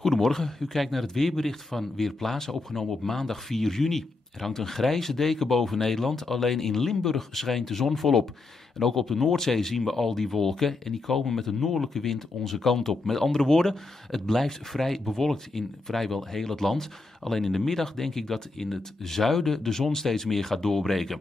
Goedemorgen, u kijkt naar het weerbericht van Weerplaza opgenomen op maandag 4 juni. Er hangt een grijze deken boven Nederland, alleen in Limburg schijnt de zon volop. En ook op de Noordzee zien we al die wolken en die komen met de noordelijke wind onze kant op. Met andere woorden, het blijft vrij bewolkt in vrijwel heel het land. Alleen in de middag denk ik dat in het zuiden de zon steeds meer gaat doorbreken.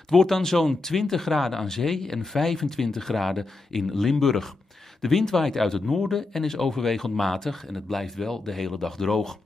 Het wordt dan zo'n 20 graden aan zee en 25 graden in Limburg. De wind waait uit het noorden en is overwegend matig en het blijft wel de hele dag droog.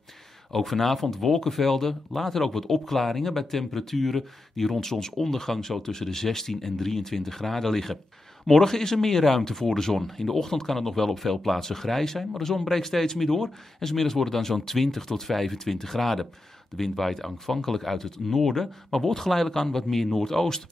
Ook vanavond wolkenvelden, later ook wat opklaringen bij temperaturen die rond zonsondergang zo tussen de 16 en 23 graden liggen. Morgen is er meer ruimte voor de zon. In de ochtend kan het nog wel op veel plaatsen grijs zijn, maar de zon breekt steeds meer door en smiddags wordt het dan zo'n 20 tot 25 graden. De wind waait aanvankelijk uit het noorden, maar wordt geleidelijk aan wat meer noordoost.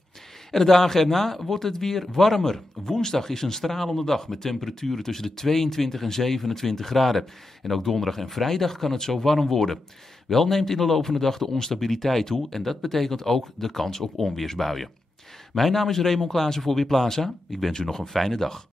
En de dagen erna wordt het weer warmer. Woensdag is een stralende dag met temperaturen tussen de 22 en 27 graden. En ook donderdag en vrijdag kan het zo warm worden. Wel neemt in de loop van de dag de onstabiliteit toe en dat betekent ook de kans op onweersbuien. Mijn naam is Raymond Klaassen voor Weerplaza. Ik wens u nog een fijne dag.